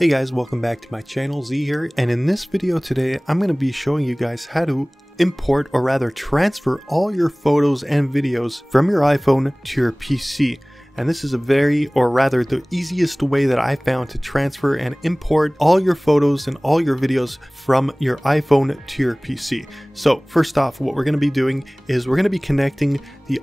Hey guys, welcome back to my channel, Z here, and in this video today, I'm going to be showing you guys how to import or rather transfer all your photos and videos from your iPhone to your PC and this is a very, or rather the easiest way that I found to transfer and import all your photos and all your videos from your iPhone to your PC. So first off, what we're going to be doing is we're going to be connecting the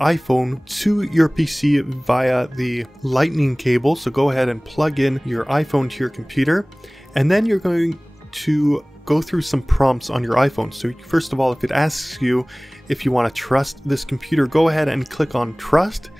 iPhone to your PC via the lightning cable. So go ahead and plug in your iPhone to your computer and then you're going to go through some prompts on your iPhone. So first of all, if it asks you if you want to trust this computer, go ahead and click on trust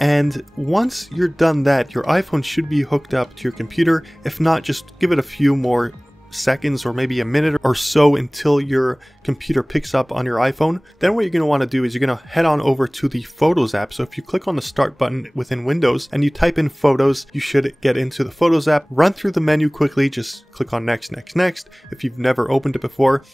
and once you're done that, your iPhone should be hooked up to your computer. If not, just give it a few more seconds or maybe a minute or so until your computer picks up on your iPhone. Then what you're going to want to do is you're going to head on over to the Photos app. So if you click on the start button within Windows and you type in Photos, you should get into the Photos app. Run through the menu quickly, just click on next, next, next if you've never opened it before.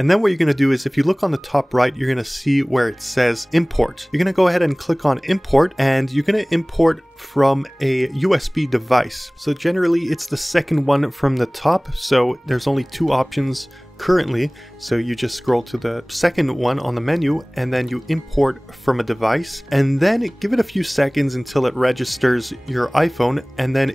And then what you're going to do is if you look on the top right, you're going to see where it says import. You're going to go ahead and click on import and you're going to import from a USB device. So generally it's the second one from the top. So there's only two options currently. So you just scroll to the second one on the menu and then you import from a device and then give it a few seconds until it registers your iPhone and then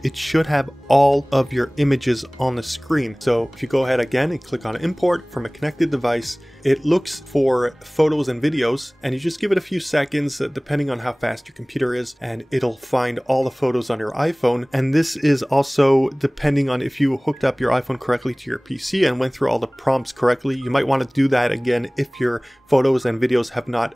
it should have all of your images on the screen. So if you go ahead again and click on import from a connected device, it looks for photos and videos and you just give it a few seconds uh, depending on how fast your computer is and it'll find all the photos on your iPhone. And this is also depending on if you hooked up your iPhone correctly to your PC and went through all the prompts correctly. You might want to do that again if your photos and videos have not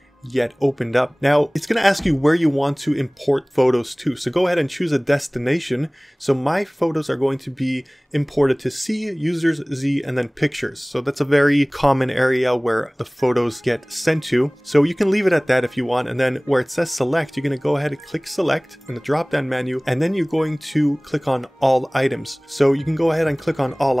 yet opened up. Now, it's going to ask you where you want to import photos to. So go ahead and choose a destination. So my photos are going to be imported to C, users, Z, and then pictures. So that's a very common area where the photos get sent to. So you can leave it at that if you want. And then where it says select, you're going to go ahead and click select in the drop down menu. And then you're going to click on all items. So you can go ahead and click on all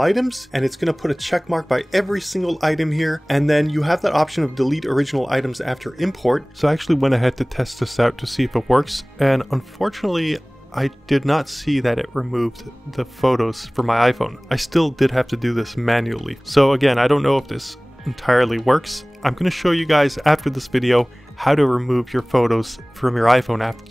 items and it's going to put a check mark by every single item here. And then you have that option of delete original items after import import. So I actually went ahead to test this out to see if it works. And unfortunately, I did not see that it removed the photos for my iPhone. I still did have to do this manually. So again, I don't know if this entirely works. I'm going to show you guys after this video how to remove your photos from your iPhone after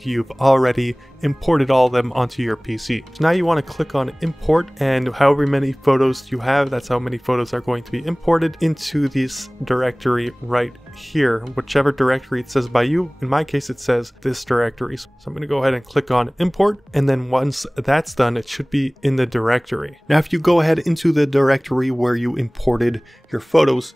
you've already imported all of them onto your PC. So now you want to click on import and however many photos you have, that's how many photos are going to be imported into this directory right here, whichever directory it says by you. In my case, it says this directory. So I'm going to go ahead and click on import. And then once that's done, it should be in the directory. Now, if you go ahead into the directory where you imported your photos,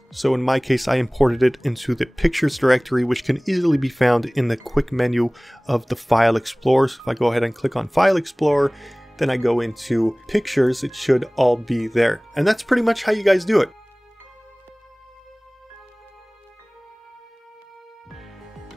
so in my case, I imported it into the pictures directory, which can easily be found in the quick menu of the file explorer. So if I go ahead and click on file explorer, then I go into pictures, it should all be there. And that's pretty much how you guys do it.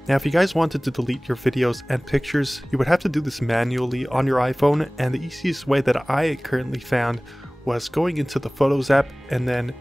Now if you guys wanted to delete your videos and pictures, you would have to do this manually on your iPhone and the easiest way that I currently found was going into the Photos app and then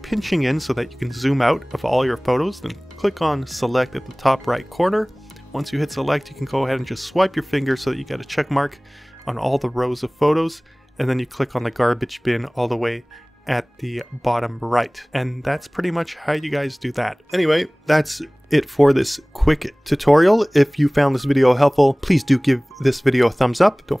pinching in so that you can zoom out of all your photos, then click on select at the top right corner. Once you hit select, you can go ahead and just swipe your finger so that you get a check mark on all the rows of photos, and then you click on the garbage bin all the way at the bottom right. And that's pretty much how you guys do that. Anyway, that's it for this quick tutorial. If you found this video helpful, please do give this video a thumbs up. Don't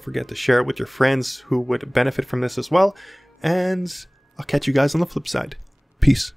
forget to share it with your friends who would benefit from this as well. And I'll catch you guys on the flip side. Peace.